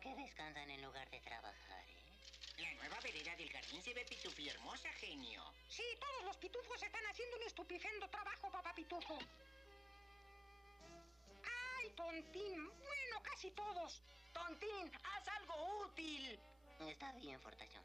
qué descansan en lugar de trabajar, eh? La nueva vereda del jardín se ve pitufi hermosa, genio. Sí, todos los pitufos están haciendo un estupefendo trabajo, papá pitufo. ¡Ay, tontín! Bueno, casi todos. Tontín, haz algo útil. Está bien, Fortachón.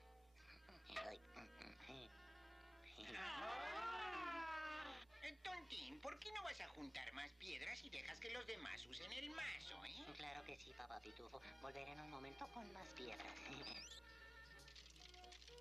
Ay, Eh, Tontín, ¿por qué no vas a juntar más piedras y dejas que los demás usen el papá Pitufo. Volveré en un momento con más piedras.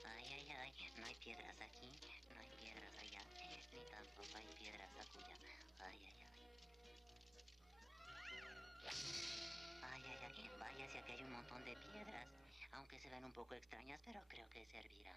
Ay, ay, ay. No hay piedras aquí, no hay piedras allá, ni tampoco hay piedras acullá. Ay, ay, ay. Ay, ay, ay. Vaya, si aquí hay un montón de piedras. Aunque se ven un poco extrañas, pero creo que servirán.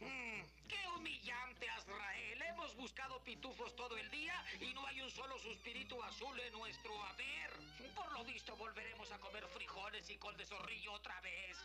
Hmm, ¡Qué humillante, Azrael! Hemos buscado pitufos todo el día y no hay un solo suspirito azul en nuestro haber. Por lo visto, volveremos a comer frijoles y col de zorrillo otra vez.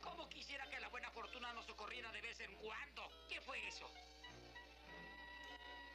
Como quisiera que la buena fortuna nos socorriera de vez en cuando. ¿Qué fue eso?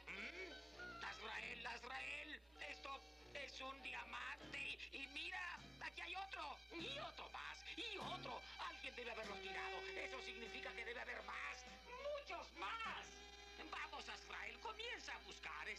¿Mm? Azrael, Azrael, esto es un diamante. Y mira, aquí hay otro. Y otro más. Y otro. Alguien debe haberlos tirado.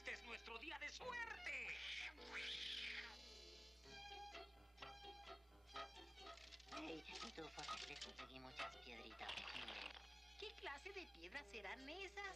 Este es nuestro día de suerte. Hey, les conseguí muchas piedritas. ¿Qué clase de piedras serán esas?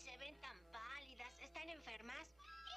Se ven tan pálidas. ¿Están enfermas?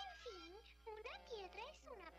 En fin, una piedra es una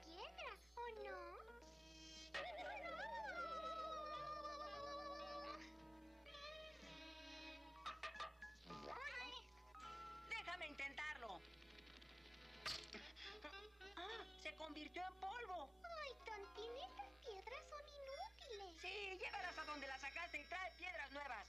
donde las sacaste y trae piedras nuevas.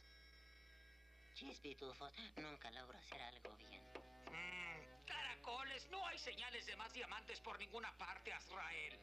Chis, Pitufo, nunca logro hacer algo bien. Mm, caracoles, no hay señales de más diamantes por ninguna parte, Azrael.